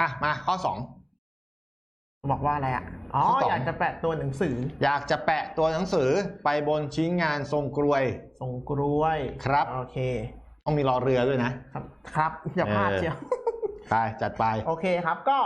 อะมาข้อสอง บอกว่าอะไรอะ อ๋อ ข้อสอง อยากจะแปะตัวหนังสืออยากจะแปะตัวหนังสือไปบนชิ้นงานทรงกรวยส่งกล้วย ครับ โอเค ต้องมีรอเรือด้วยนะ ครับครับอย่าพลาดเออ เชียว ไปจัดไป โอเคครับ ก็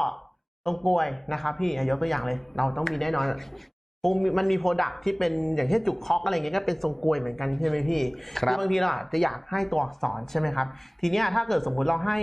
ตรงกล้วยนะครับ พี่อะยกตัวอย่างเลย เราต้องมีแน่นอน คงมีมันมีโปรดักที่เป็นอย่างเช่นจุกคอกอะไรเงี้ยก็เป็นทรงกล้วยเหมือนกันใช่ไหมพี่ครับอบางทีเราอาจจะอยากให้ตัวอักษรใช่ไหมครับ ทีเนี้ยถ้าเกิดสมมุติเราให้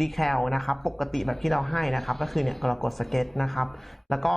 ดีแคลนะครับ ปกติแบบที่เราให้นะครับ ก็คือเนี่ยเรากดสเก็ตนะครับ แล้วก็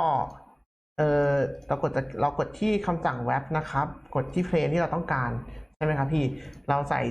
เออเรากดจะเรากดที่คำสั่งเว็บนะครับ กดที่เพลนที่เราต้องการใช่ไหมครับพี่เราใส่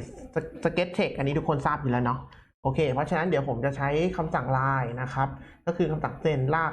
สเก็ตเทคอันนี้ทุกคนทราบอยู่แล้วเนาะโอเค เพราะฉะนั้นเดี๋ยวผมจะใช้คำสั่งไลน์นะครับ ก็คือคำสั่งเส้นลาก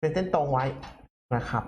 เป็นเส้นตรงไว้นะครับ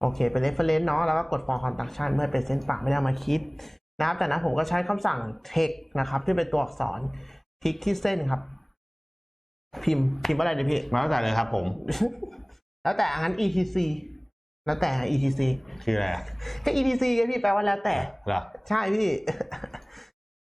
โอเค เป็น reference เนาะ แล้วก็กด for construction เพื่อให้เป็นเส้นปะไม่ได้เอามาคิดนะครับจากนั้นผมก็ใช้คำสั่ง text นะครับ ที่เป็นตัวอักษรคลิกที่เส้นครับ พิมพ์พิมพ์ว่าอะไรดีพี่มาตั้งแต่เลยครับผม แล้วแต่งั้น etc แล้วแต่ etc คืออะไรอะก็ etc ไงพี่แปลว่าแล้วแต่เหรอใช่พี่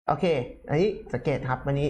โอเค อันนี้สังเกตครับวันนี้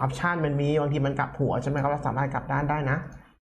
ออปชันมันมีบางทีมันกลับหัวใช่ไหมครับเราสามารถกลับด้านได้นะ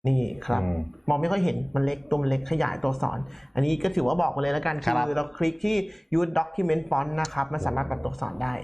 นี่ครับอืมมองไม่ค่อยเห็นมันเล็กตัวมันเล็กขยายตัวสอน อันนี้ก็ถือว่าบอกไปเลยแล้วกันครับคือเราคลิกที่ use document font นะครับ มันสามารถปรับตัวอักษรได้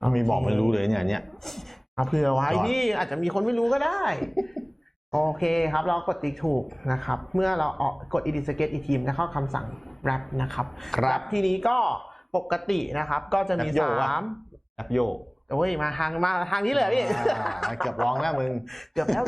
เอามีบอกไม่รู้เลยเนี่ยเนี่ยเอาเผื่อไว้จอดพี่อาจจะมีคนไม่รู้ก็ได้ โอเคครับ เรากดติ๊กถูกนะครับ เมื่อเราออกกด edit sketch อีกทีมจะเข้าคำสั่ง wrap นะครับ ครับ wrap ทีนี้ก็ปกตินะครับ ก็จะมีแบบโยกอะสามแอปโยกโอ้ยมาทางมาทางนี้เลยเหรอพี่อ่าเกือบร้องแล้วมึงเกือบแล้ว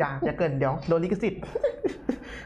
อยากจะเกินเดี๋ยวโดนลิขสิทธิ์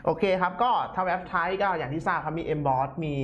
โอเคครับก็ถ้าเว็บไซต์ก็อย่างที่ทราบครับมี Emboss มี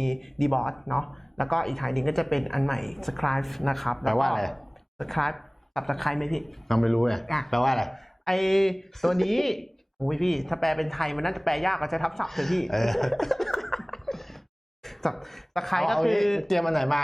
Deboss เนาะแล้วก็อีกทางหนึงก็จะเป็นอันใหม่ Scribe นะครับแปลว่าอะไร Scribe สับสไครไหมพี่เราไม่รู้เนี่ยอะแปลว่าอะไรไอตัวนี้อุ้ยพี่ ถ้าแปลเป็นไทยมันน่าจะแปลยากกว่าจะทับศัพท์เถอะพี่เออสับสไครก็เาคือเาเตรียมอันไหนมา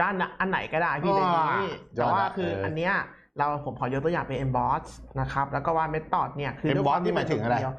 ก้านอันไหนก็ได้พี่ในว้านี้ยแต่ว่าอดอะคือเอออัอันเนี้ย เราผมขอยกตัวอย่างเป็น emboss นะครับ แล้วก็ว่า method เนี่ยคือด้วย emboss ควนี่หมายถึงอะไรเดีว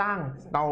สร้างเรา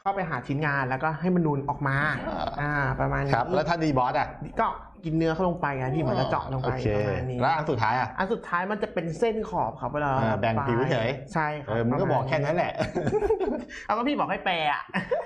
เข้าไปหาชิ้นงานแล้วก็ให้มันนูนออกมา อ่าอ่าประมาณนี้ครับ แล้วถ้าดีบอสอะ ก็ กินเนื้อเข้าลงไปไงพี่มันจะเจาะลงโอไปเคประมาณนี้แล้วอันสุดท้ายอะอันสุดท้ายมันจะเป็นเส้นขอบครับเวลาอ่าแบ่งผิวเฉยใช่คเอรับอมึงก็บอกแค่นั้นแหละ เอาก็พี่บอกให้แปลอะ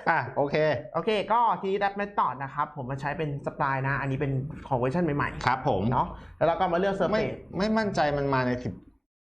อะโอเคโอเค ก็ทีนี้ that method นะครับ ผมมาใช้เป็นสปายนะ อันนี้เป็นของเวอร์ชันใหม่ครับ ผมๆเนาะแล้วเราก็มาเลือกเซอร์ไม่เฟซไม่มั่นใจมันมาในสิบ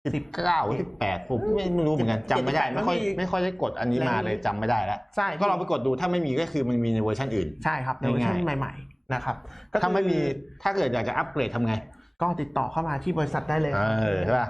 สิสิบบเก้าสิบแปดผมไม่ไม่รู้เหมือนกันจำไม่ได้78ไม่ค่อยมันมีไม่ค่อยได้กดอันนี้มาแรงเลยจำไม่ได้แล้ว ใช่ก็ลองไปกดดูถ้าไม่มีก็คือมันมีในเวอร์ชันอื่น ใช่ครับในเวอร์ชันง่ายๆใหม่ๆ นะครับก็คือถ้าไม่มีถ้าเกิดอยากจะอัปเกรดทำไง ก็ติดต่อเข้ามาที่บริษัทได้เลยเออใช่ป่ะ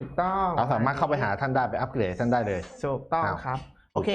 ถูกต้องเราสามารถเข้าไปหาท่านได้ไปอัปเกรดท่านได้เลยถูกต้องครับครับโอเค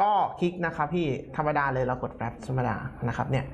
ก็คลิกนะครับพี่ธรรมดาเลยเรากดแฟลชธรรมดานะครับ เนี่ย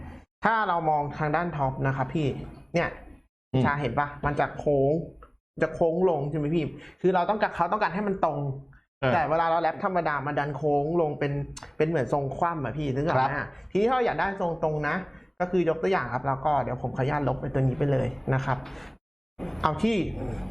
ถ้าเรามองทางด้านท็อปนะครับ พี่เนี่ยอืมชาเห็นปะมันจะโค้ง จะโค้งลงใช่ไหมพี่ คือเราต้องการเขาต้องการให้มันตรงเออแต่เวลาเราแรปธรรมดามันดันโค้งลงเป็นเป็นเหมือนทรงคว่ำอะพี่นึกออกไหมครับอะทีนี้ถ้าเราอยากได้ทรงตรงนะ ก็คือยกตัวอย่างครับแล้วก็เดี๋ยวผมขออนุญาตลบไปตัวนี้ไปเลยนะครับ เอาที่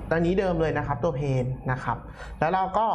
ตัวนี้เดิมเลยนะครับ ตัวเพนนะครับ แล้วเราก็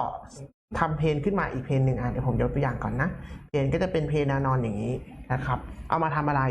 ทำเพนขึ้นมาอีกเพนหนึ่งอะเดี๋ยวผมยกตัวอย่างก่อนนะเพนก็จะเป็นเพนแนวนอนอย่างนี้นะครับ เอามาทำอะไร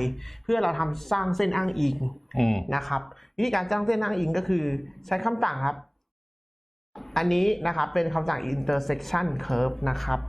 เพื่อเราทำสร้างเส้นอ้างอิงนะครับ วิธีการสร้างเส้นอ้างอิงก็คือใช้คำสั่งครับ อันนี้นะครับเป็นคำสั่ง intersection curve นะครับ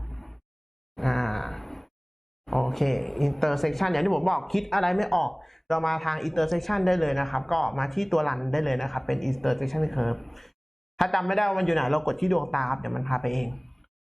โอเค intersection อย่างที่ผมบอกคิดอะไรไม่ออก เรามาทาง intersection ได้เลยนะครับ ก็มาที่ตัวรันได้เลยนะครับ เป็น intersection curve ถ้าจำไม่ได้ว่ามันอยู่ไหน เรากดที่ดวงตาครับ เดี๋ยวมันพาไปเอง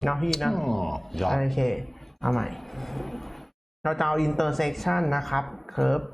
เนาะพี่เนาะอ๋อยอดโอเค เอาใหม่ เราจะเอา intersection นะครับ curve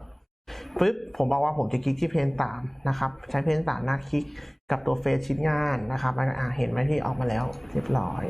ปึ๊บผมบอกว่าผมจะคลิกที่เพนสามนะครับ ใช้เพนสามหน้าคลิกกับตัวเฟซชิ้นงานนะครับมันก็อ่าเห็นไหมที่ออกมาแล้วเรียบร้อย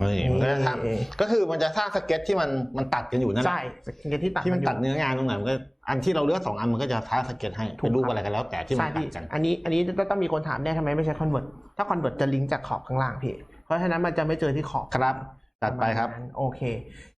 นี่มันก็จะทนี่ำก็คือมันจะสร้างสเก็ตที่มันมันตัดกันอยู่นั่นแหละใช่สเก็ตที่ตัดที่มันอยู่ตัดเนื้องานตรงไหนมันก็อันที่เราเลือกสองอันมันก็จะท้าสเก็ตให้ถูกเป็นรูปครับอะไรกันแล้วแต่ที่มัใช่นตัพี่ดกันอันนี้อันนี้จะต้องมีคนถามแน่ทำไมไม่ใช้คอนเวิร์ตถ้าคอนเวิร์ตจะลิงก์จากขอบข้างล่างพี่ เพราะฉะนั้นมันจะไม่เจอที่ขอบครับตัดไปครับปะมาณนั้นโอเค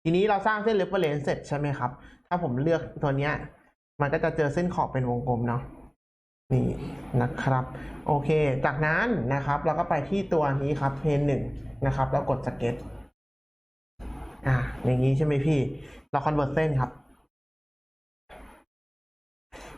ทีนี้เราสร้างเส้น reference เสร็จใช่ไหมครับ ถ้าผมเลือกตัวเนี้ยมันก็จะเจอเส้นขอบเป็นวงกลมเนาะ นี่นะครับ โอเค จากนั้นนะครับเราก็ไปที่ตัวนี้ครับเพนหนึ่งนะครับ แล้วกดสเก็ตอ่าอย่างนี้ใช่ไหมพี่ เราคอนเวิร์ตเส้นครับ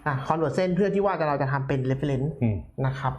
อะคอนเวอร์เส้นเพื่อที่ว่าจะเราจะทำเป็น reference อืมนะครับ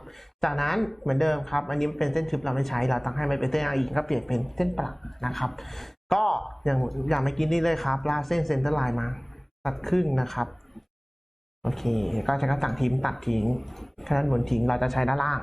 จากนั้นเหมือนเดิมครับ อันนี้มันเป็นเส้นทึบเราไม่ใช้เราต้องให้มันเป็นเส้นอาอีกก็เปลี่ยนเป็นเส้นประนะครับ ก็อย่างอย่างเมื่อกี้นี่เลยครับลากเส้นเซนเตอร์ไลน์มา ตัดครึ่งนะครับ โอเค ก็ใช้คำสั่งทิ้งตัดทิ้งแค่ด้านบนทิ้งเราจะใช้ด้านล่าง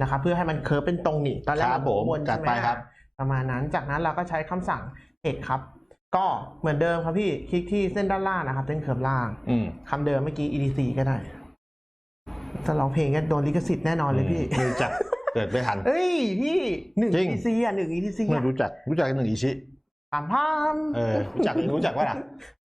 นะครับเพื่อให้มันเคิร์ฟเป็นตรงนี่ตอนแรกครับผมบนจัดใช่หไปครับ ประมาณนั้นจากนั้นเราก็ใช้คำสั่ง head ครับ ก็เหมือนเดิมครับพี่คลิกที่เส้นด้านล่างนะครับเส้นเคิร์ฟล่างอืมคำเดิมเมื่อกี้ EDC ก็ได้ถ้าร้องเพลงก็โดนลิขสิทธิ์แน่นอนเลยพี่ไม่รู้จักเกิดไม่ทันเอ้ยพี่หนึ่งจริง EDC อะหนึ่ง EDC ไม่อะรู้จักรู้จักหนึ่งอิ ชิถามพามเออรู้จักรู้จักว่าล่ะ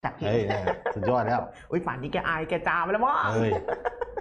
จากที่เฮ้ยเนี่ยสุดยอดแล้วอุ้ยป่านนี้แกอายแกจามไปแล้วมั้งเฮ้ย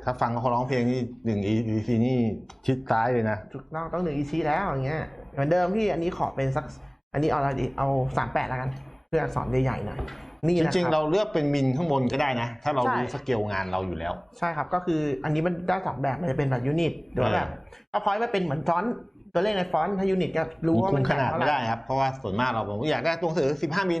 ถ้าฟังเขาร้องเพลงนี่หนึ่งอีซีนี่ชิดซ้ายเลยนะถูกต้องต้องหนึ่ง EDC แล้วอย่างเงี้ยเหมือนเดิมพี่อันนี้ขอเป็นสัก อันนี้เอาอะไรดีเอาสามแปดแล้วกัน เพื่ออักษรใหญ่ๆหน่อยนี่จนะคริงๆบเราเลือกเป็นมินข้างบนก็ได้นะ ถ้าเราใช่รู้สเกลงานเราอยู่แล้ว ใช่ครับก็คืออันนี้มันได้สองแบบมันจะเป็นแบบยูนิตหรือว่าแบบเอาพอยต์มาเป็นเหมือนฟอนต์ ตัวเลขในฟอนต์ถ้ายูนิตก็รู้ว่าคุมัมนขนาดใหญ่ไม่เท่หร่ได้ครับ เพราะว่าส่วนมากเราบอกอยากได้ตัวหนังสือ 15 มิล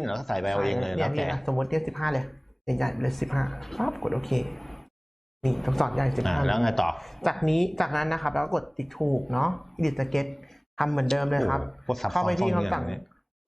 เราก็ใส่ไปเอาเองเลยเนี่แล้ยวพี่แต่นะสมมติเนี่ยสิบห้าเลยใหญ่ๆไปเลยสิบห้าปั๊บกดโอเคนี่ต้องสอนใหญ่สิบอ่าห้าแล้วไงต่อ จากนี้จากนั้นนะครับ แล้วก็กดติ๊กถูกเนาะดิสเก็ตทำเหมือนเดิมเลยครับโอ้โหโคตรซับซ้อนเข้าไปที่ซ่อนเงื่อนคำสั่งอันนี้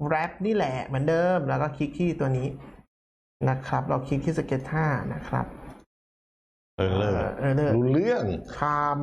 แรปนี่แหละเหมือนเดิม แล้วก็คลิกที่ตัวนี้นะครับ เราคลิกที่สเก็ตห้านะครับเออเลิกเออเลิกรู้เรื่องคาม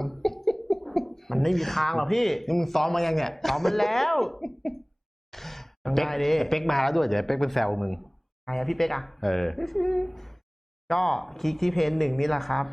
มันไม่มีทางหรอกพี่นี่มึงซ้อมมายังเนี่ยตอบมันแล้วต้องเป๊กได้ดิเป๊กมาแล้วด้วยเดี๋ยวเป๊กเป็นแซวมึงใครอะพี่เป๊กอะเออ ก็คลิกที่เพนหนึ่งนี่แหละครับ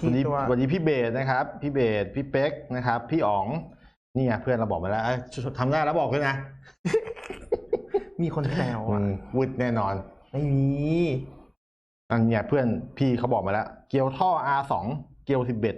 คลิวันกนี้ที่ตัววันนี้พี่เบสนะครับ พี่เบสพี่เป๊กนะครับ พี่อ๋องนี่ไงเพื่อนเราบอกมาแล้วเอ้ยทำได้แล้วบอกเลยนะ มีคนแซวมึอะงวึดแน่นอน ไม่มีอันเนี้ยเพื่อนพี่เขาบอกมาแล้ว เกียวท่อ R สองเกียวสิบเอ็ด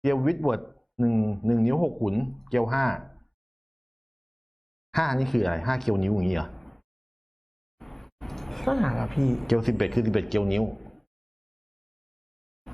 เกียววิดเวิร์ด หนึ่งหนึ่งนิ้วหกขุนเกียวห้าห้านี่คืออะไรห้าเกียวนิ้วอย่างนี้เหรอก็หาแล้วพี่เกียวสิบเอ็ดคือสิบเอ็ดเกียวนิ้ว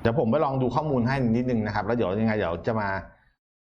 เดี๋ยวผมไปลองดูข้อมูลให้นิดนึงนะครับ แล้วเดี๋ยวยังไงเดี๋ยวจะมา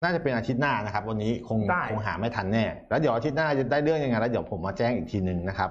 น่าจะเป็นอาทิตย์หน้านะครับ วันนี้คงได้คงหาไม่ทันแน่ แล้วเดี๋ยวอาทิตย์หน้าจะได้เรื่องยังไงแล้วเดี๋ยวผมมาแจ้งอีกทีหนึ่งนะครับ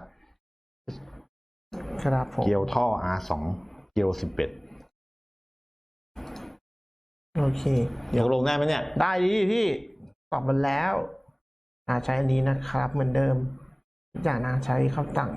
ครับผมเกียวท่อ R สองเกียวสิบเอ็ด โอเค เดี๋ยวลงได้ไหมเนี่ย ได้ดิพี่ตอบมันแล้วอ่าใช้อันนี้นะครับ เหมือนเดิมอย่างนะใช้คำสั่ง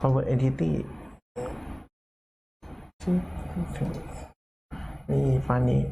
convert entity นี่ฟันนี้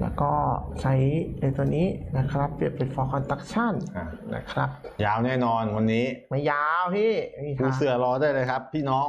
แล้วก็ใช้ในตัวนี้นะครับ เปลี่ยนเป็น for construction อะนะครับ ยาวแน่นอนวันนี้ไม่ยาวพี่ไม่มีดูทางเสือรอได้เลยครับ พี่น้อง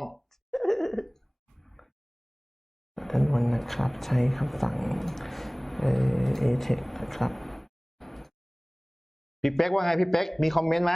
ด้านบนนะครับ ใช้คำสั่ง เอ่อ atex นะครับพี่เป๊กว่าไงพี่เป๊กมีคอมเมนต์ไหม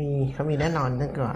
มีเขามีแน่นอนตั้งก่อน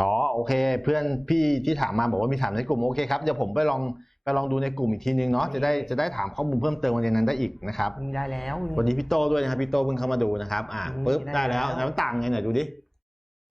อ๋อโอเค เพื่อนพี่ที่ถามมาบอกว่ามีถามในกลุ่มโอเคครับเดี๋ยวผมไปลองไปลองดูในกลุ่มอีกทีนึงเนาะจะได้จะได้ถามข้อมูลเพิ่มเติมวันนั้นได้อีกนะครับมีได้แล้ววันนี้พี่โตด้วยนะครับพี่โตเพิ่งเข้ามาดูนะครับอ่าอืมปุ๊บได้ได้แล้วแล้วแล้วมันต่างไงหน่อยดูดิ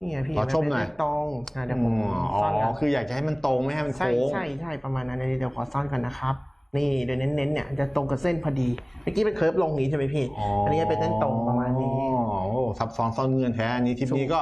นี่ไงพี่ขอชมหน่อยนเป็นตรงอะเดี๋ยวผมอ๋อซ่อนก่อนคืออยากจะให้มันตรงไม่ให้มันใช่โค้งใช่ใช่ประมาณนั้นอันนี้เดี๋ยวขอซ่อนกันนะครับนี่เดี๋ยวเน้นๆเนี่ยจะตรงกับเส้นพอดีเมื่อกี้เป็นเคิร์ฟลงนี้ใช่ไหมพี่อันนี้เป็นเส้นตรงประมาณนี้อ๋อโอ้ซับซ้อนซ่อนเงื่อนแท้อันนี้ทริปนี้ก็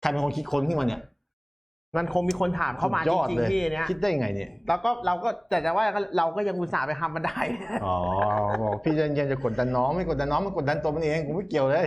ใครเป็นคนคิดค้นขึ้นมาเนี่ย มันคงมีคนถามเข้ามาสุดจยอดริงเลยๆพี่เนี่ยคิดได้ยังไงเนี่ยแล้วก็เราก็แต่จะว่าเราก็ยังอุตส่าห์ไปทำมันได้อ๋อบอกพี่เย็นๆจะกดดันน้องไม่กดดันน้องมันกดดันตัวมันเองกูไม่เกี่ยวเลย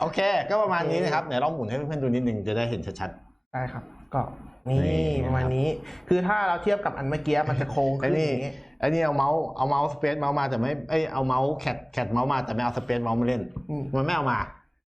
โอเค ก็ประมาณนี้นะครับเดี๋ยวลองหมุนให้เพื่อนๆดูนิดนึงจะได้เห็นชัดได้ครับ ก็นี่นี่ประมาณนี้ คือถ้าเราเทียบกับอันเมื่อกี้มันจะโค้งไอ้ขึ้นนี่อย่างงี้ๆไอ้นี่เอาเมาส์เอาเมาส์สเปซเมาส์มาแต่ไม่เอ้ยเอาเมาส์แคทแคทเมาส์มาแต่ไม่เอาสเปซเมาส์มาเล่นอืมมันไม่เอามา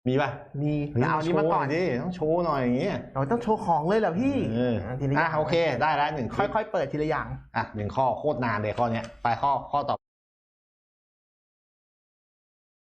มีป่ะมีฮ้ยแต่เอานี้มาก่อนโชว์หยดิต้องโชว์หน่อยอย่างเงี้ยเราต้องโชว์ของเลยเหรอพี่เออทีละออะย่างโอเคได้แล้วหนึ่งคลิปค่อยๆเปิดทีละอย่างอะหนึ่งข้อโคตรนานเลยข้อเนี้ยไปข้อข้อต่อ